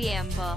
tiempo.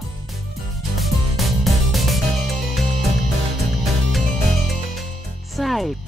Zeit.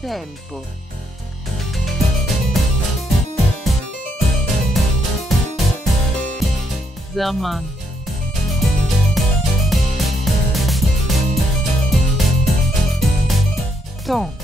Tempo. Zaman. Temps.